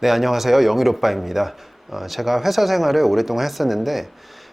네, 안녕하세요. 영일 오빠입니다. 어, 제가 회사 생활을 오랫동안 했었는데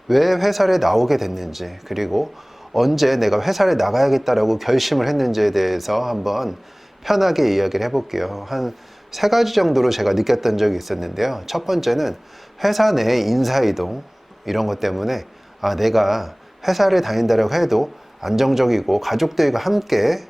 왜 회사를 나오게 됐는지 그리고 언제 내가 회사를 나가야겠다라고 결심을 했는지에 대해서 한번 편하게 이야기를 해볼게요. 한 세 가지 정도로 제가 느꼈던 적이 있었는데요. 첫 번째는 회사 내 인사이동 이런 것 때문에 아, 내가 회사를 다닌다고 해도 안정적이고 가족들과 함께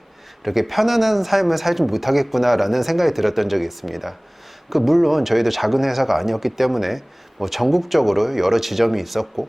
이렇게 편안한 삶을 살지 못하겠구나라는 생각이 들었던 적이 있습니다. 그 물론 저희도 작은 회사가 아니었기 때문에 뭐 전국적으로 여러 지점이 있었고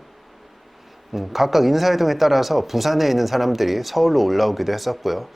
음, 각각 인사이동에 따라서 부산에 있는 사람들이 서울로 올라오기도 했었고요.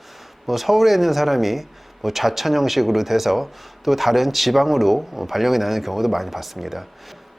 뭐 서울에 있는 사람이 뭐 좌천 형식으로 돼서 또 다른 지방으로 어, 발령이 나는 경우도 많이 봤습니다.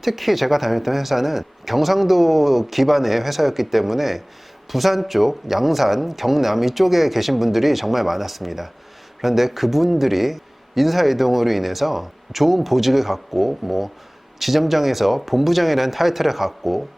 특히 제가 다녔던 회사는 경상도 기반의 회사였기 때문에 부산 쪽, 양산, 경남 이쪽에 계신 분들이 정말 많았습니다. 그런데 그분들이 인사이동으로 인해서 좋은 보직을 갖고 뭐 지점장에서 본부장이라는 타이틀을 갖고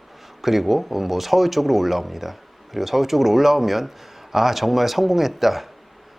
그리고 뭐 서울 쪽으로 올라옵니다. 그리고 서울 쪽으로 올라오면 아 정말 성공했다.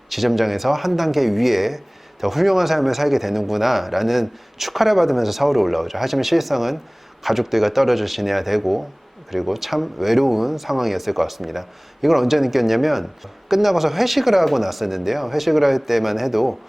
지점장에서 한 단계 위에 더 훌륭한 삶을 살게 되는구나 라는 축하를 받으면서 서울에 올라오죠. 하지만 실상은 가족들과 떨어져 지내야 되고 그리고 참 외로운 상황이었을 것 같습니다. 이걸 언제 느꼈냐면 끝나고서 회식을 하고 났었는데요. 회식을 할 때만 해도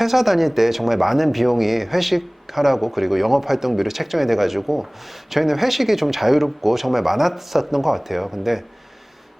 회사 다닐 때 정말 많은 비용이 회식하라고 그리고 영업 활동비로 책정이 돼가지고 저희는 회식이 좀 자유롭고 정말 많았었던 것 같아요. 근데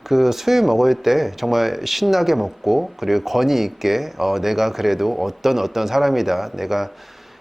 그술 먹을 때 정말 신나게 먹고 그리고 권위 있게 어, 내가 그래도 어떤 어떤 사람이다. 내가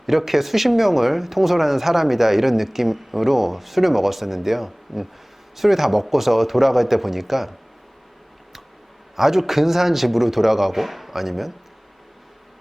이렇게 수십 명을 통솔하는 사람이다. 이런 느낌으로 술을 먹었었는데요. 음, 술을 다 먹고서 돌아갈 때 보니까 아주 근사한 집으로 돌아가고 아니면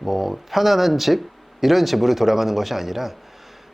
뭐 편안한 집 이런 집으로 돌아가는 것이 아니라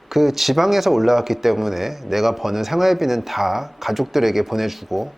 그 지방에서 올라왔기 때문에 내가 버는 생활비는 다 가족들에게 보내주고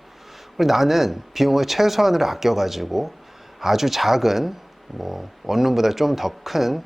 그리고 나는 비용을 최소한으로 아껴가지고 아주 작은 뭐 원룸보다 좀 더 큰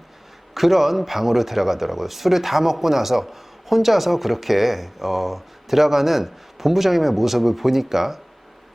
그런 방으로 들어가더라고요. 술을 다 먹고 나서 혼자서 그렇게 어, 들어가는 본부장님의 모습을 보니까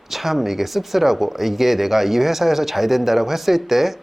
참 이게 씁쓸하고 이게 내가 이 회사에서 잘 된다라고 했을 때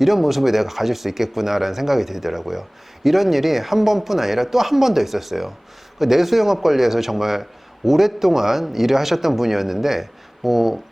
이런 모습을 내가 가질 수 있겠구나라는 생각이 들더라고요. 이런 일이 한 번뿐 아니라 또 한 번 더 있었어요. 그 내수영업 관리에서 정말 오랫동안 일을 하셨던 분이었는데 뭐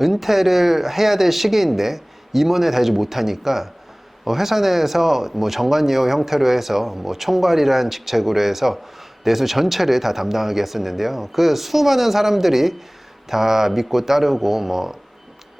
은퇴를 해야 될 시기인데 임원을 달지 못하니까 어, 회사 내에서 뭐 정관이호 형태로 해서 뭐 총괄이라는 직책으로 해서 내수 전체를 다 담당하게 했었는데요. 그 수많은 사람들이 다 믿고 따르고 뭐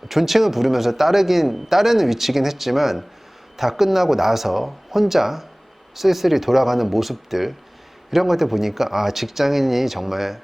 존칭을 부르면서 따르긴 따르는 위치긴 했지만 다 끝나고 나서 혼자 쓸쓸히 돌아가는 모습들 이런 것들 보니까 아 직장인이 정말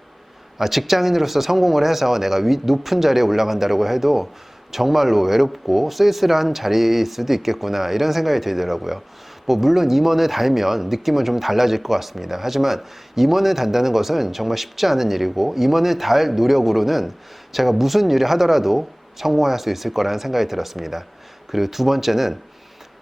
아 직장인으로서 성공을 해서 내가 위, 높은 자리에 올라간다고 해도 정말로 외롭고 쓸쓸한 자리일 수도 있겠구나 이런 생각이 들더라고요. 뭐 물론 임원을 달면 느낌은 좀 달라질 것 같습니다. 하지만 임원을 단다는 것은 정말 쉽지 않은 일이고 임원을 달 노력으로는 제가 무슨 일을 하더라도 성공할 수 있을 거라는 생각이 들었습니다. 그리고 두 번째는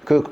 그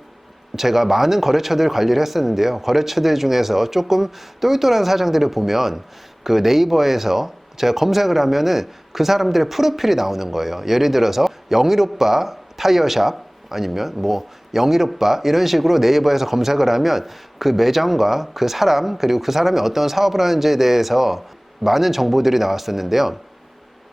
제가 많은 거래처들 관리를 했었는데요. 거래처들 중에서 조금 똘똘한 사장들을 보면 그 네이버에서 제가 검색을 하면은 그 사람들의 프로필이 나오는 거예요. 예를 들어서 영일 오빠 타이어샵 아니면 뭐 영일 오빠 이런 식으로 네이버에서 검색을 하면 그 매장과 그 사람 그리고 그 사람이 어떤 사업을 하는지에 대해서 많은 정보들이 나왔었는데요.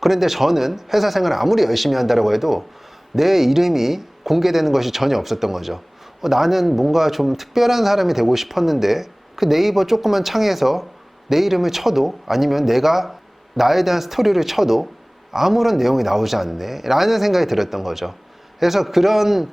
그런데 저는 회사 생활을 아무리 열심히 한다고 해도 내 이름이 공개되는 것이 전혀 없었던 거죠. 어, 나는 뭔가 좀 특별한 사람이 되고 싶었는데 그 네이버 조그만 창에서 내 이름을 쳐도 아니면 내가 나에 대한 스토리를 쳐도 아무런 내용이 나오지 않네 라는 생각이 들었던 거죠. 그래서 그런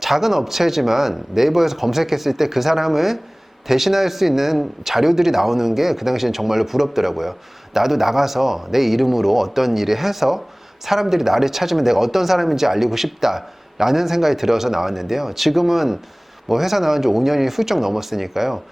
작은 업체지만 네이버에서 검색했을 때 그 사람을 대신할 수 있는 자료들이 나오는 게 그 당시엔 정말로 부럽더라고요. 나도 나가서 내 이름으로 어떤 일을 해서 사람들이 나를 찾으면 내가 어떤 사람인지 알리고 싶다라는 생각이 들어서 나왔는데요. 지금은 뭐 회사 나온 지 5년이 훌쩍 넘었으니까요.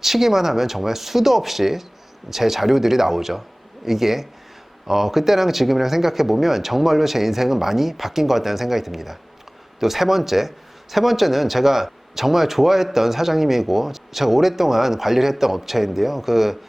치기만 하면 정말 수도 없이 제 자료들이 나오죠. 이게 어, 그때랑 지금이랑 생각해 보면 정말로 제 인생은 많이 바뀐 것 같다는 생각이 듭니다. 또 세 번째, 세 번째는 제가 정말 좋아했던 사장님이고 제가 오랫동안 관리를 했던 업체인데요. 그,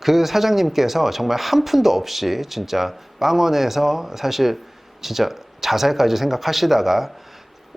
그 사장님께서 정말 한 푼도 없이 진짜 빵원에서 사실 진짜 자살까지 생각하시다가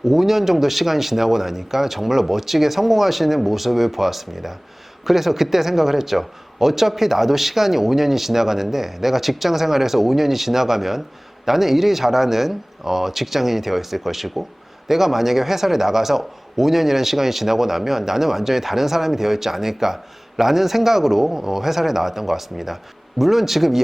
5년 정도 시간이 지나고 나니까 정말로 멋지게 성공하시는 모습을 보았습니다. 그래서 그때 생각을 했죠. 어차피 나도 시간이 5년이 지나가는데 내가 직장 생활에서 5년이 지나가면 나는 일이 잘하는 어, 직장인이 되어 있을 것이고 내가 만약에 회사를 나가서 5년이라는 시간이 지나고 나면 나는 완전히 다른 사람이 되어 있지 않을까 라는 생각으로 어, 회사를 나왔던 것 같습니다. 물론 지금 이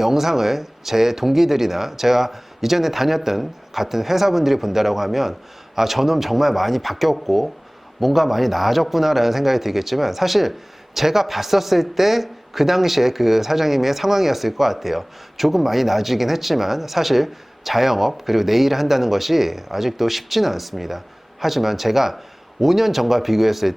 영상을 제 동기들이나 제가 이전에 다녔던 같은 회사분들이 본다라고 하면 아 저놈 정말 많이 바뀌었고 뭔가 많이 나아졌구나라는 생각이 들겠지만 사실 제가 봤었을 때 그 당시에 그 사장님의 상황이었을 것 같아요. 조금 많이 나아지긴 했지만 사실 자영업 그리고 내 일을 한다는 것이 아직도 쉽지는 않습니다. 하지만 제가 5년 전과 비교했을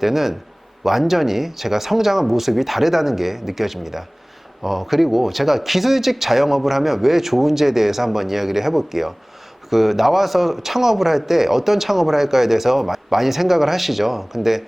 때는 완전히 제가 성장한 모습이 다르다는 게 느껴집니다. 어, 그리고 제가 기술직 자영업을 하면 왜 좋은지에 대해서 한번 이야기를 해볼게요. 그, 나와서 창업을 할 때 어떤 창업을 할까에 대해서 마- 많이 생각을 하시죠. 근데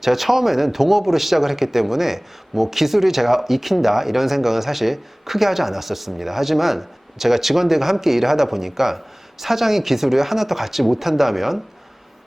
제가 처음에는 동업으로 시작을 했기 때문에 뭐 기술을 제가 익힌다 이런 생각은 사실 크게 하지 않았었습니다. 하지만 제가 직원들과 함께 일을 하다 보니까 사장이 기술을 하나도 갖지 못한다면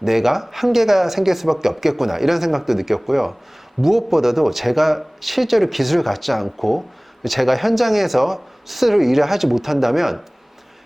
내가 한계가 생길 수밖에 없겠구나 이런 생각도 느꼈고요. 무엇보다도 제가 실제로 기술을 갖지 않고 제가 현장에서 스스로 일을 하지 못한다면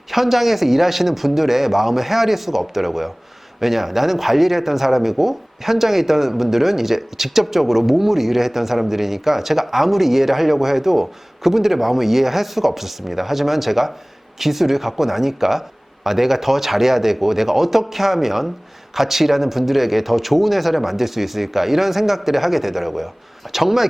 현장에서 일하시는 분들의 마음을 헤아릴 수가 없더라고요. 왜냐, 나는 관리를 했던 사람이고 현장에 있던 분들은 이제 직접적으로 몸으로 일을 했던 사람들이니까 제가 아무리 이해를 하려고 해도 그분들의 마음을 이해할 수가 없었습니다. 하지만 제가 기술을 갖고 나니까 아, 내가 더 잘해야 되고 내가 어떻게 하면 같이 일하는 분들에게 더 좋은 회사를 만들 수 있을까 이런 생각들을 하게 되더라고요. 정말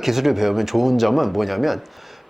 기술을 배우면 좋은 점은 뭐냐면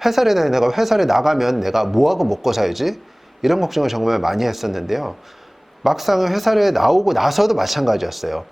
회사를 다 내가 회사를 나가면 내가 뭐하고 먹고 살지 이런 걱정을 정말 많이 했었는데요. 막상 회사를 나오고 나서도 마찬가지였어요.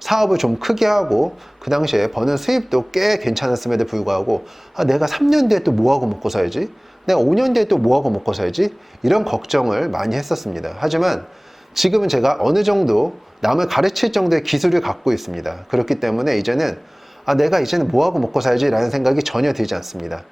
사업을 좀 크게 하고 그 당시에 버는 수입도 꽤 괜찮았음에도 불구하고 아, 내가 3년 뒤에 또 뭐하고 먹고 살지? 내가 5년 뒤에 또 뭐하고 먹고 살지? 이런 걱정을 많이 했었습니다. 하지만 지금은 제가 어느 정도 남을 가르칠 정도의 기술을 갖고 있습니다. 그렇기 때문에 이제는 아, 내가 이제는 뭐하고 먹고 살지? 라는 생각이 전혀 들지 않습니다.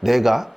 내가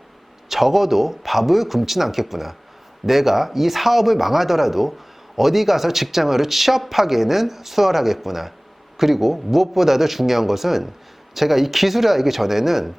적어도 밥을 굶진 않겠구나. 내가 이 사업을 망하더라도 어디 가서 직장으로 취업하기에는 수월하겠구나. 그리고 무엇보다도 중요한 것은 제가 이 기술을 알기 전에는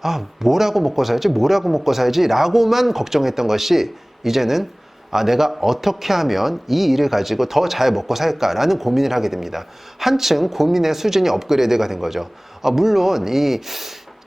아, 뭐라고 먹고 살지? 뭐라고 먹고 살지? 라고만 걱정했던 것이 이제는 아, 내가 어떻게 하면 이 일을 가지고 더 잘 먹고 살까라는 고민을 하게 됩니다. 한층 고민의 수준이 업그레이드가 된 거죠. 아, 물론 이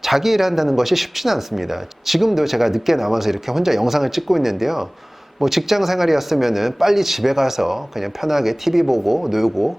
자기 일을 한다는 것이 쉽지는 않습니다. 지금도 제가 늦게 남아서 이렇게 혼자 영상을 찍고 있는데요. 뭐 직장 생활이었으면은 빨리 집에 가서 그냥 편하게 TV 보고 놀고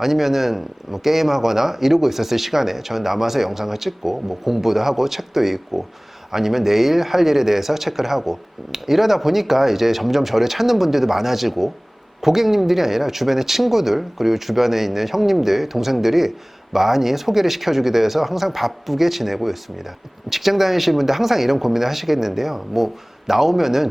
아니면은 뭐 게임하거나 이러고 있었을 시간에 저는 남아서 영상을 찍고 뭐 공부도 하고 책도 읽고 아니면 내일 할 일에 대해서 체크를 하고 이러다 보니까 이제 점점 저를 찾는 분들도 많아지고 고객님들이 아니라 주변의 친구들 그리고 주변에 있는 형님들 동생들이 많이 소개를 시켜주기도 해서 항상 바쁘게 지내고 있습니다. 직장 다니시는 분들 항상 이런 고민을 하시겠는데요. 뭐 나오면은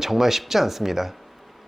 정말 쉽지 않습니다.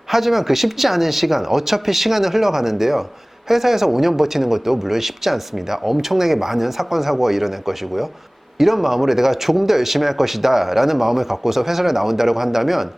하지만 그 쉽지 않은 시간 어차피 시간은 흘러가는데요 회사에서 5년 버티는 것도 물론 쉽지 않습니다 엄청나게 많은 사건 사고가 일어날 것이고요 이런 마음으로 내가 조금 더 열심히 할 것이다 라는 마음을 갖고서 회사를 나온다고 한다면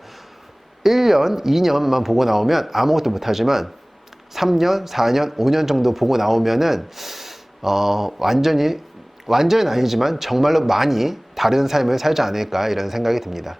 1년, 2년만 보고 나오면 아무것도 못하지만 3년, 4년, 5년 정도 보고 나오면은 어, 완전히 완전히 아니지만 정말로 많이 다른 삶을 살지 않을까 이런 생각이 듭니다.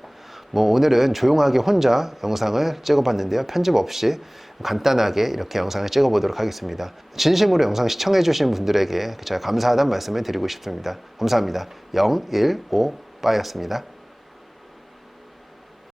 뭐 오늘은 조용하게 혼자 영상을 찍어봤는데요. 편집 없이 간단하게 이렇게 영상을 찍어보도록 하겠습니다. 진심으로 영상 시청해주신 분들에게 제가 감사하다는 말씀을 드리고 싶습니다. 감사합니다. 015 빠였습니다.